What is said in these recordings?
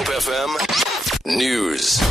Hope FM News.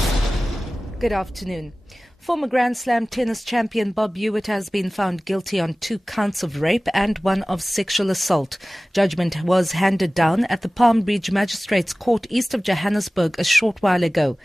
Good afternoon. Former Grand Slam tennis champion Bob Hewitt has been found guilty on two counts of rape and one of sexual assault. Judgment was handed down at the Palm Ridge Magistrates Court east of Johannesburg a short while ago.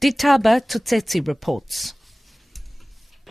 Ditaba Tutsetsi reports.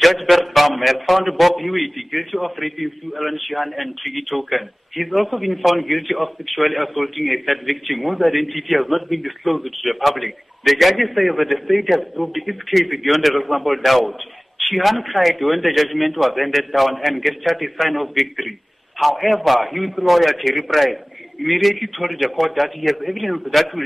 Judge Bert Bam has found Bob Hewitt guilty of raping Sue Ellen Sheehan and Twiggy Token. He's also been found guilty of sexually assaulting a third victim whose identity has not been disclosed to the public. The judge says that the state has proved its case beyond a reasonable doubt. Sheehan cried when the judgment was handed down and gestured a sign of victory. However, his lawyer Terry Price immediately told the court that he has evidence that will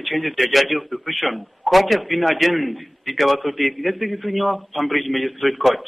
change the judge's decision. Court has been adjourned. News, Palm Ridge Magistrate Court.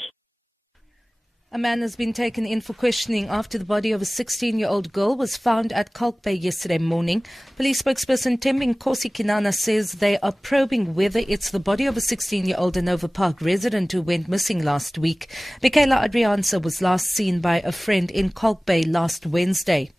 A man has been taken in for questioning after the body of a 16 year old girl was found at Kalk Bay yesterday morning. Police spokesperson Tembinkosi Kinana says they are probing whether it's the body of a 16 year old Hanover Park resident who went missing last week. Michaela Adriaanse was last seen by a friend in Kalk Bay last Wednesday.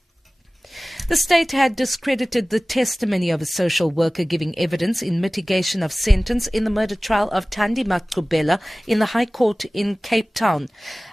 The state had discredited the testimony of a social worker giving evidence in mitigation of sentence in the murder trial of Thandi Maqubela in the High Court in Cape Town.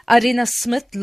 Arina Smith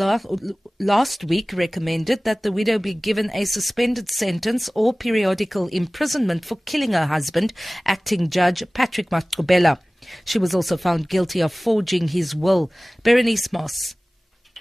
last week recommended that the widow be given a suspended sentence or periodical imprisonment for killing her husband, acting judge Patrick Maqubela. She was also found guilty of forging his will. Berenice Moss.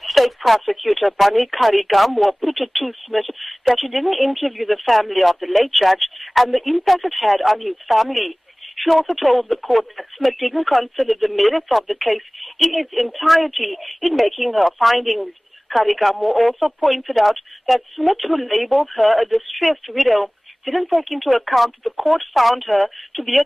State Prosecutor Bonnie Currie-Gamwo put it to Smith that she didn't interview the family of the late judge and the impact it had on his family. She also told the court that Smith didn't consider the merits of the case in its entirety in making her findings. Currie-Gamwo also pointed out that Smith, who labeled her a distressed widow, didn't take into account that the court found her to be a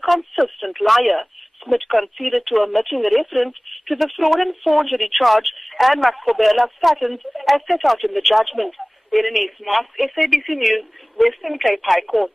consistent liar. Smith conceded to omitting the reference to the fraud and forgery charge and Maqubela's patents as set out in the judgment. Berenice Moss, SABC News, Western Cape High Court.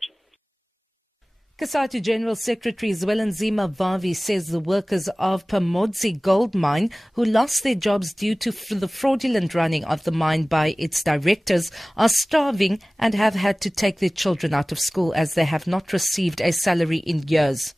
COSATU General Secretary Zwelinzima Vavi says the workers of Pamodzi Gold Mine who lost their jobs due to the fraudulent running of the mine by its directors are starving and have had to take their children out of school as they have not received a salary in years.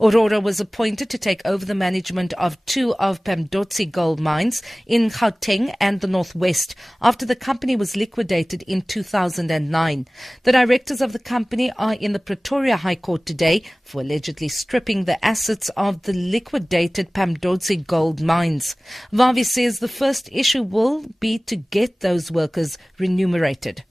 Aurora was appointed to take over the management of two of Pamodzi gold mines in Gauteng and the Northwest after the company was liquidated in 2009. The directors of the company are in the Pretoria High Court today for allegedly stripping the assets of the liquidated Pamodzi gold mines. Vavi says the first issue will be to get those workers remunerated.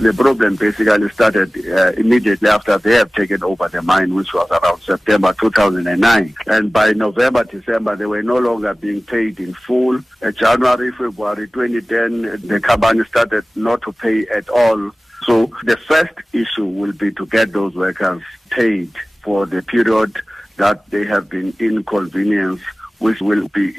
The problem basically started uh, immediately after they have taken over the mine, which was around September 2009. And by November, December, they were no longer being paid in full. Uh, January, February 2010, the company started not to pay at all. So the first issue will be to get those workers paid for the period that they have been inconvenienced, which will be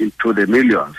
into the millions.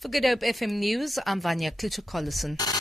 For Good Hope FM News, I'm Vanya Kluter-Collison.